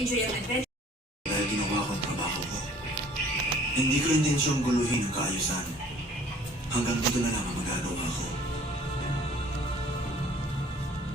enjoy ang adventure. Dahil ginawa ko ang trabaho ko. Hindi ko intensyong guluhin ang kaayusan. Hanggang dito na lang ang magagawa ko.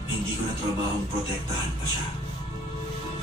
Hindi ko na trabahong protektahan pa siya.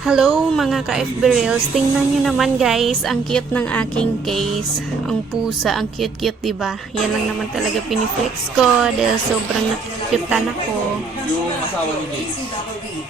Hello mga ka-FB Reels, tingnan nyo naman guys, ang cute ng aking case. Ang pusa, ang cute-cute, 'di ba? Yan lang naman talaga piniflex ko dahil sobrang nakutan ako. Yung asawa ni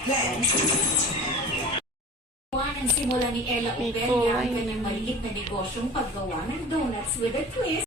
Jay. Ang simula ni Ella kulay ang kanyang maliit na negosyong paggawa ng donuts with a twist.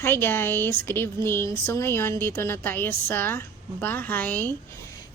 Hi guys, good evening. So ngayon dito na tayo sa bahay.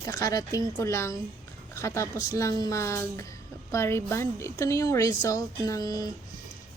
Kakarating ko lang, kakatapos lang mag pa-reband. Ito na yung result ng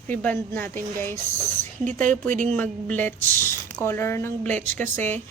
reband natin guys. Hindi tayo pwedeng mag-bleach color ng bleach kasi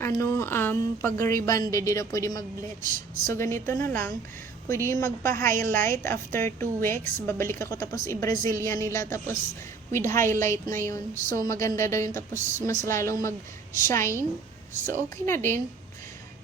ano, um, pag reband, hindi na pwede mag-bleach. So ganito na lang. Pwede magpa-highlight after 2 weeks. Babalik ako tapos i-Brazilian nila tapos with highlight na yun. So maganda daw yun tapos mas lalong mag-shine. So okay na din.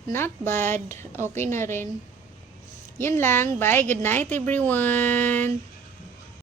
Not bad. Okay na rin. Yun lang. Bye. Good night everyone.